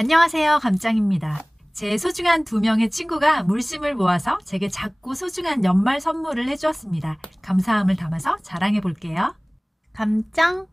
안녕하세요. 감짱입니다. 제 소중한 두 명의 친구가 물심을 모아서 제게 작고 소중한 연말 선물을 해주었습니다. 감사함을 담아서 자랑해 볼게요. 감짱!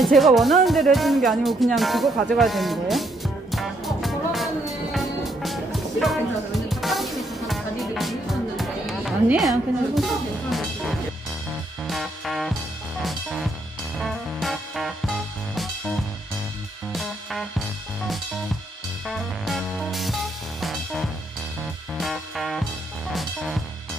아니 제가 원하는 대로 해주는 게 아니고 그냥 그거 가져가야 되는 거예요? 아니에요 그냥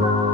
이거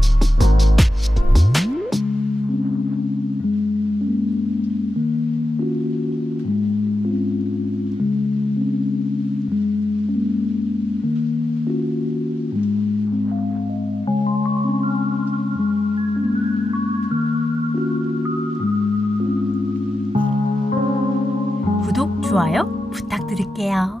좋아요 부탁드릴게요.